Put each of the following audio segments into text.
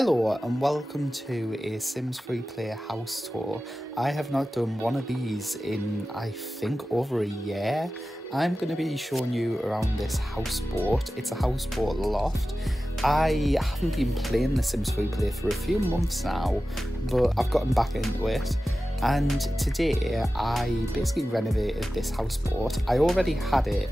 Hello and welcome to a Sims Free Play house tour. I have not done one of these in I think over a year. I'm going to be showing you around this houseboat. It's a houseboat loft. I haven't been playing the Sims Free Play for a few months now, but I've gotten back into it. And today I basically renovated this houseboat. I already had it,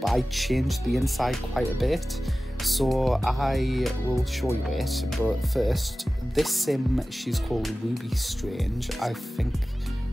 but I changed the inside quite a bit so I will show you it but first this sim she's called Ruby Strange I think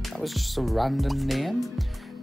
that was just a random name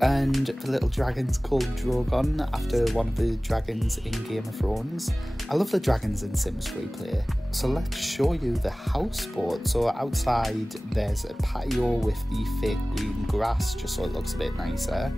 and the little dragon's called Drogon after one of the dragons in Game of Thrones. I love the dragons in Sims Free Play. So let's show you the houseboat. So outside there's a patio with the fake green grass just so it looks a bit nicer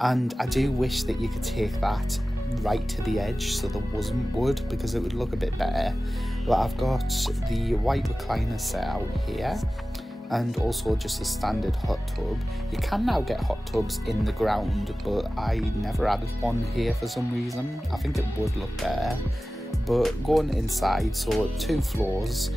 and I do wish that you could take that right to the edge so there wasn't wood because it would look a bit better but I've got the white recliner set out here and also just a standard hot tub. You can now get hot tubs in the ground but I never added one here for some reason. I think it would look better but going inside so two floors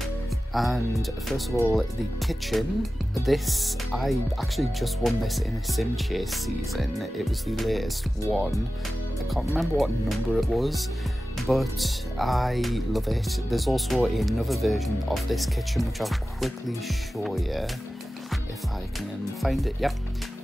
and first of all the kitchen this i actually just won this in a sim chase season it was the latest one I can't remember what number it was, but I love it. There's also another version of this kitchen which I'll quickly show you if I can find it. Yep,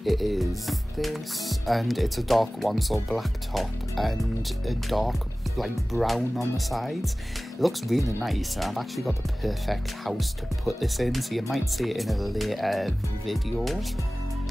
it is this, and it's a dark one, so black top and a dark like brown on the sides. It looks really nice, and I've actually got the perfect house to put this in, so you might see it in a later video.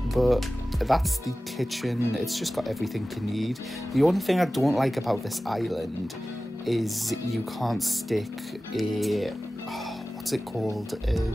But that's the kitchen. It's just got everything you need. The only thing I don't like about this island is you can't stick a what's it called? A,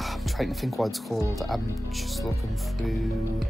I'm trying to think what it's called. I'm just looking through.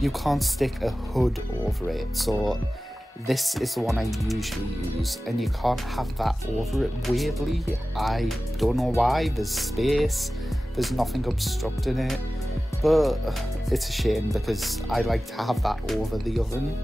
You can't stick a hood over it, so this is the one I usually use, and you can't have that over it. Weirdly, I don't know why. There's space. There's nothing obstructing it but it's a shame because I like to have that over the oven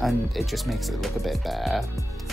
and it just makes it look a bit better.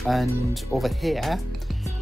And over here,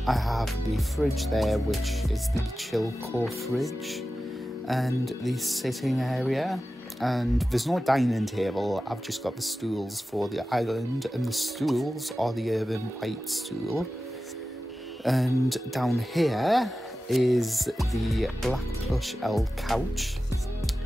I have the fridge there, which is the Chillco fridge, and the sitting area. And there's no dining table, I've just got the stools for the island, and the stools are the urban white stool. And down here is the black plush L couch,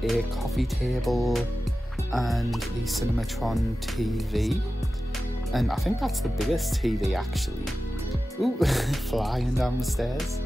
a coffee table and the Cinematron TV. And I think that's the biggest TV actually. Ooh, flying down the stairs.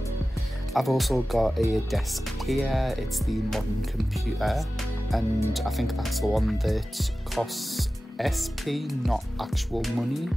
I've also got a desk here, it's the modern computer, and I think that's the one that costs SP, not actual money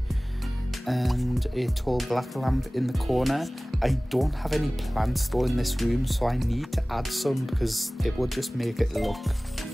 and a tall black lamp in the corner. I don't have any plants though in this room, so I need to add some because it would just make it look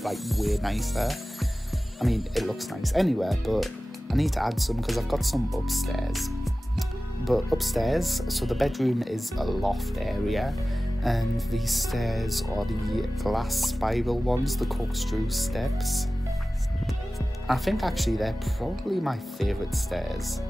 like way nicer. I mean, it looks nice anywhere, but I need to add some because I've got some upstairs. But upstairs, so the bedroom is a loft area, and these stairs are the glass spiral ones, the corkscrew steps. I think actually they're probably my favourite stairs.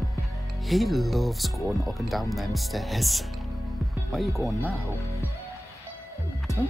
He loves going up and down them stairs. Where are you going now? Oh,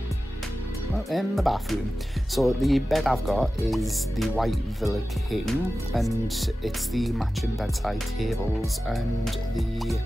well, in the bathroom. So the bed I've got is the White Villa King, and it's the matching bedside tables and the.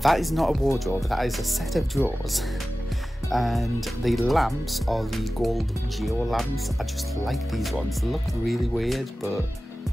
That is not a wardrobe. That is a set of drawers. and the lamps are the gold geo lamps. I just like these ones. They look really weird, but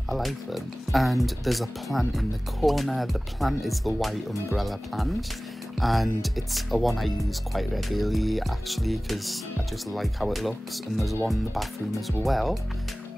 I like them. And there's a plant in the corner. The plant is the white umbrella plant and it's a one I use quite regularly actually because I just like how it looks and there's one in the bathroom as well.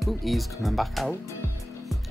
Ooh, he's coming back out.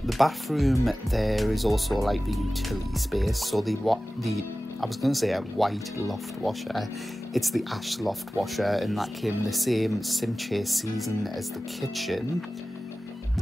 The bathroom there is also like the utility space so the what the I was going to say a white loft washer. It's the ash loft washer and that came the same sim chase season as the kitchen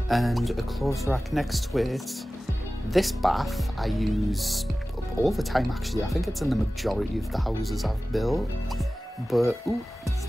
and a clothes rack next to it. This bath I use all the time actually, I think it's in the majority of the houses I've built, but ooh,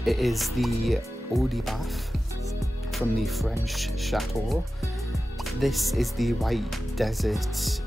it is the Odi bath from the French Chateau. This is the White Desert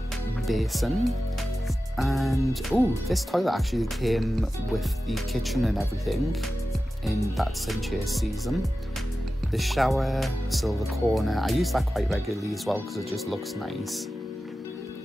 Basin And oh, this toilet actually came with the kitchen and everything in that Chase season. The shower, silver corner, I use that quite regularly as well because it just looks nice.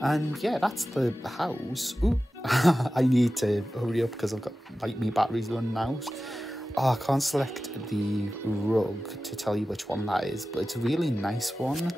And yeah, that's the house. Ooh, I need to hurry up because I've got like me batteries running out. Oh, I can't select the rug to tell you which one that is, but it's a really nice one.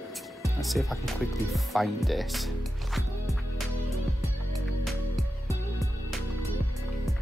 Let's see if I can quickly find it.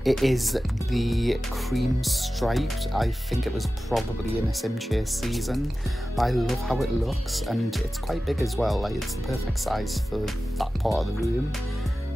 It is the cream striped. I think it was probably in a sim chase season. I love how it looks and it's quite big as well. Like it's the perfect size for that part of the room.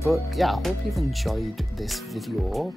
But yeah, I hope you've enjoyed this video.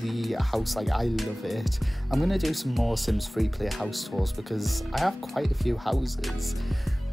The house, like I love it. I'm gonna do some more Sims free play house tours because I have quite a few houses.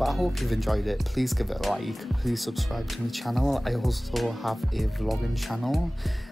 But I hope you've enjoyed it. Please give it a like. Please subscribe to my channel. I also have a vlogging channel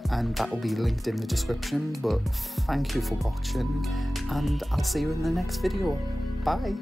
and that will be linked in the description. But thank you for watching and I'll see you in the next video. Bye.